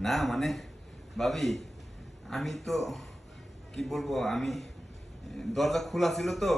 না মানে ভাবি আমি তো কি বলব আমি দরজা খোলা ছিল তো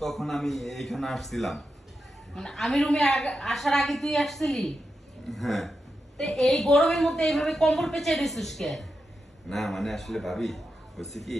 তখন আমি এইখানে আসছিলাম। মানে আমি রুমে আসার আগে তুই আসছিলি? হ্যাঁ। তো এই গরমের মধ্যে এইভাবে কম্বল পেঁচে দিছিস কে? না মানে আসলে ভাবি হচ্ছে কি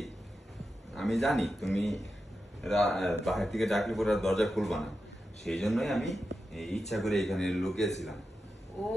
আমি জানি তুমি বাহির থেকে ডাকলে পরে দরজা খুলবা না। সেই জন্যই আমি ইচ্ছা করে এখানে লুকিয়েছিলাম ও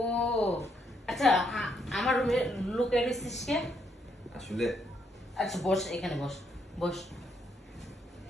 আচ্ছা আমার রুমে লুকে দিছিস কে? আসলে আচ্ছা বস এখানে বস বস।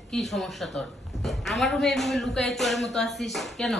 কি সমস্যা তোর? আমার রুমে রুমে লুকায় চোরের মতো আসিস কেন?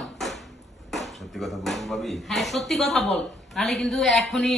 সত্যি কথা বলব ভাবি? হ্যাঁ সত্যি কথা বল। নাহলে কিন্তু এখনই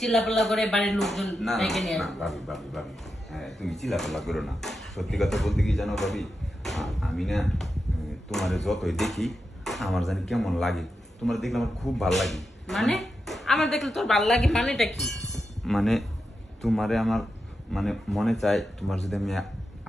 চিল্লাপাল্লা করে বাড়ির লোকজন ডেকে নিয়ে আসবে। ভাবি ভাবি ভাবি। হ্যাঁ তুমি চিলাপাল্লা করো না। সত্যি কথা বলতে কি জানো ভাবি? আমি না তোমার যতই দেখি আমার জানি কেমন লাগে। তোমার দেখলে আমার খুব ভালো লাগে। মানে? আমার দেখলে তোর ভালো লাগে মানেটা কি? মানে তোমারে আমার মানে মনে চায় তোমার যদি আমি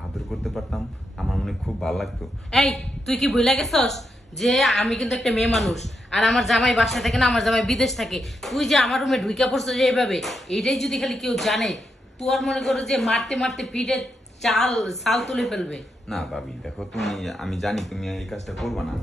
আদর করতে পারতাম আমার মনে খুব ভালো লাগতো। এই তুই কি ভুলে গেছস যে আমি কিন্তু একটা মেয়ে মানুষ? আর আমার জামাই বাসা থাকে না আমার জামাই বিদেশ থাকে। তুই যে আমার রুমে ঢুইকা পড়ছো যে এইভাবে এইটাই যদি খালি কেউ জানে তুই আর মনে করো যে মারতে মারতে পিঠে চাল চাল তুলে ফেলবে। না ভাবি দেখো তুমি আমি জানি তুমি এই কাজটা করবে না।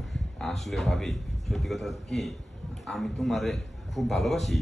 আসলে ভাবি সত্যি কথা কি আমি তোমারে খুব ভালোবাসি।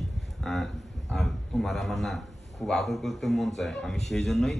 আর তোমার আমার না খুব আদর করতে মন চায়। আমি সেই জন্যই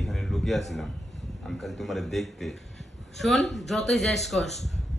এখানে লুকিয়ে আছিলাম। আমি খালি তোমারে দেখতে। শোন যতই যাস কস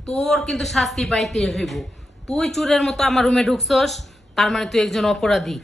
তোর কিন্তু শাস্তি পাইতে হইব। তুই চুরের মতো আমার রুমে ঢুকছস তার মানে তুই একজন অপরাধী।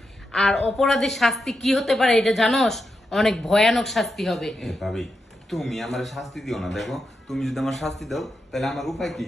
আর অপরাধীর শাস্তি কি হতে পারে এটা জানোস? অনেক ভয়ানক শাস্তি হবে। ভাবি তুমি আমার শাস্তি দিও না। দেখো তুমি যদি আমার শাস্তি দাও তাহলে আমার উপায় কি?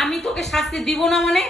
আমি তোকে শাস্তি দিব না মানে?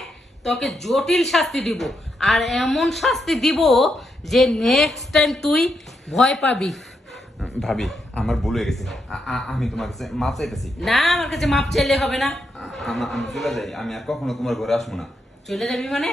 তোকে জটিল শাস্তি দিব। আর এমন শাস্তি দিব যে নেক্সট টাইম তুই ভয় পাবি। ভাবি আমার ভুল হয়ে গেছে। আমি তোমার কাছে মাপ চাইতেছি। না আমার কাছে মাপ চাইলে হবে না। আমি চলে যাই। আমি আর কখনো তোমার ঘরে আসব না। চলে যাবি মানে?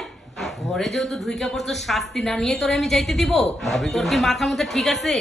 ঘরে যেহেতু ঢুইকা পড়তো শাস্তি না নিয়ে তোরে আমি যাইতে দিব। ভাবি, তোর কি মাথা মধ্যে ঠিক আছে?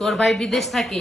তোর ভাই বিদেশ থাকে।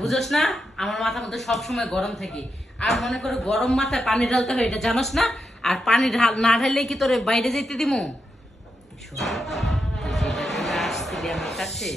বুঝোস না? আমার মাথা মধ্যে সবসময় গরম থাকে। আর মনে করে গরম মাথায় পানি ঢালতে হয় এটা জানোস না? আর পানি ঢাল না ঢাললে কি তোরে বাইরে যেতে দিমু? শোন, তুই যেটার জন্য আসছিলি আমার কাছে।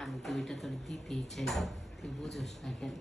আমি তো এটা তোর দিতেই চাই। তুই বুঝোস না কেন?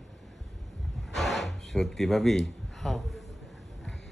সত্যি ভাবি? হ্যাঁ।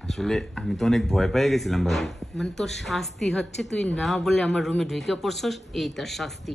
আসলে আমি তো অনেক ভয় পেয়ে গেছিলাম ভাবি। মানে তোর শাস্তি হচ্ছে তুই না বলে আমার রুমে ঢুকে পড়ছস এই তার শাস্তি।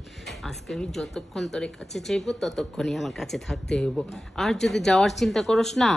আজকে আমি যতক্ষণ তোর কাছে চাইব ততক্ষণই আমার কাছে থাকতে হইব। আর যদি যাওয়ার চিন্তা করস না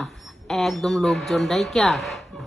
একদম লোকজন ডাইকা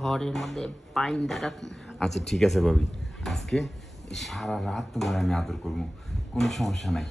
ঘরের মধ্যে পাইন্দা রাখ আচ্ছা ঠিক আছে ভাবি। আজকে সারা রাত তোমার আমি আদর করব। কোনো সমস্যা নাই।